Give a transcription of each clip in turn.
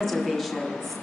reservations.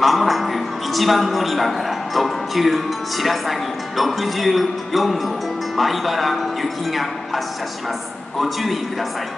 まもなく1番乗り場から特急白鷺64号米原行きが発車しますご注意ください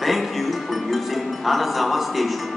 Thank you for using Kanazawa Station.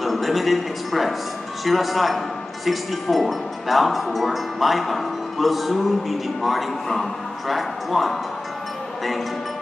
The limited express Shirasagi 64 bound for Maibara will soon be departing from track 1. Thank you.